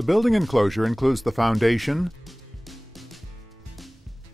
The building enclosure includes the foundation,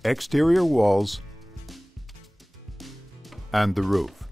exterior walls, and the roof.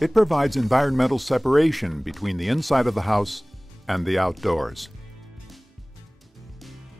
It provides environmental separation between the inside of the house and the outdoors.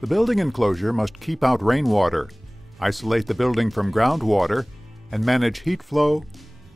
The building enclosure must keep out rainwater, isolate the building from groundwater, and manage heat flow,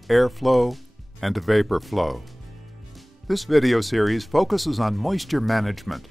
airflow, and vapor flow. This video series focuses on moisture management.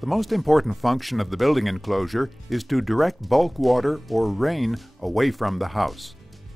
The most important function of the building enclosure is to direct bulk water or rain away from the house.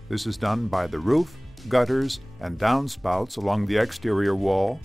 This is done by the roof, gutters, and downspouts along the exterior wall,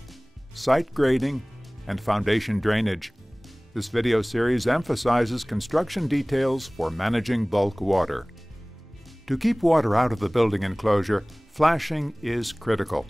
site grading, and foundation drainage. This video series emphasizes construction details for managing bulk water. To keep water out of the building enclosure, flashing is critical.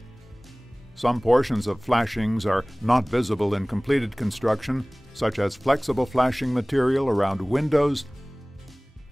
Some portions of flashings are not visible in completed construction, such as flexible flashing material around windows,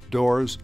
doors,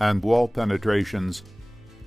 and wall penetrations.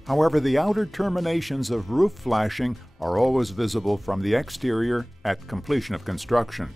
However, the outer terminations of roof flashing are always visible from the exterior at completion of construction.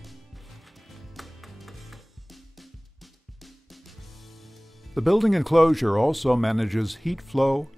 The building enclosure also manages heat flow,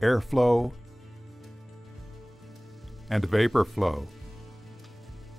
airflow, and vapor flow.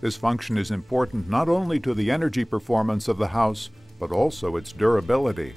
This function is important not only to the energy performance of the house, but also its durability.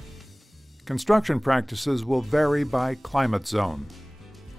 Construction practices will vary by climate zone.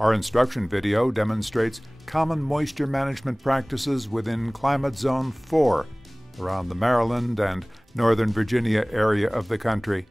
Our instruction video demonstrates common moisture management practices within Climate Zone 4 around the Maryland and Northern Virginia area of the country.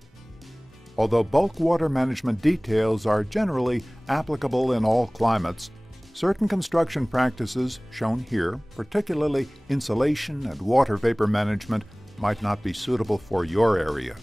Although bulk water management details are generally applicable in all climates, certain construction practices shown here, particularly insulation and water vapor management, might not be suitable for your area.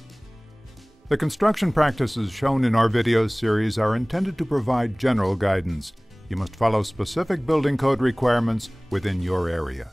The construction practices shown in our video series are intended to provide general guidance. You must follow specific building code requirements within your area.